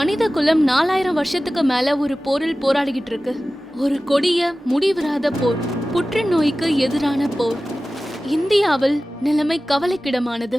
மனித குலம் நாலாயிரம் வருஷத்துக்கு மேல ஒரு போரில் போராடிக்கிட்டு இருக்கு ஒரு கொடிய முடிவிராத போர் புற்றுநோய்க்கு எதிரான போர். இந்தியாவில் நிலைமை கவலைக்கிடமானது.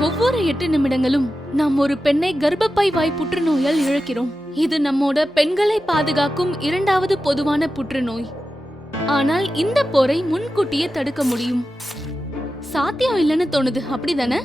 ஒவ்வொரு எட்டு நிமிடங்களும் நாம் ஒரு பெண்ணை கர்ப்பப்பை வாய் புற்றுநோயால் இழக்கிறோம். இது நம்மோட பெண்களை பாதுகாக்கும் இரண்டாவது பொதுவான புற்றுநோய். ஆனால் இந்த போரை முன்கூட்டியே தடுக்க முடியும். சாத்தியம் இல்லைன்னு தோணுது. அப்படிதானே?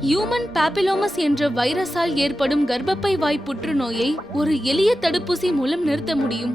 ஹியூமன் பாப்பிலோமஸ் என்ற வைரஸால் ஏற்படும் கர்ப்பப்பை வாய் புற்றுநோயை ஒரு எளிய தடுப்பூசி மூலம் நிறுத்த முடியும்.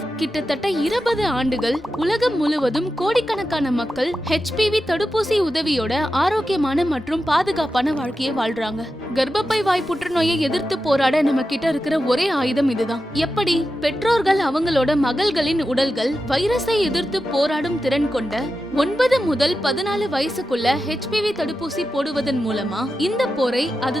கிட்டத்தட்ட இருபது ஆண்டுகள் உலகம் முழுவதும் கோடிக்கணக்கான மக்கள் ஹெச்பிவி தடுப்பூசி உதவியோட ஆரோக்கியமான மற்றும் பாதுகாப்பான வாழ்க்கையை வாழ்றாங்க. கர்ப்பப்பை வாய் புற்றுநோயை எதிர்த்து போராட நம்ம கிட்ட இருக்கிற ஒரே ஆயுதம் இதுதான். எப்படி? பெற்றோர்கள் அவங்களோட மகள்களின் உடல்கள் வைரஸை எதிர்த்து போராடும் திறன் கொண்ட ஒன்பது முதல் பதினாலு வயசுக்குள்ள ஹெச்பிவி தடுப்பூசி போடுவதன் மூலமா இந்த போரை அது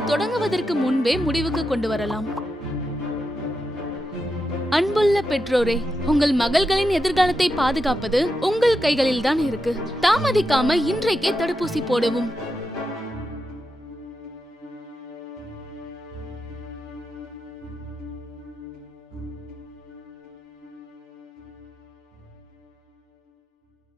தொடங்குவதற்கு முன்பே முடிவுக்கு கொண்டு வரலாம். அன்புள்ள பெற்றோரே உங்கள் மகள்களின் எதிர்காலத்தை பாதுகாப்பது உங்கள் கைகளில் தான் இருக்கு. தாமதிக்காம இன்றைக்கே தடுப்பூசி போடவும்.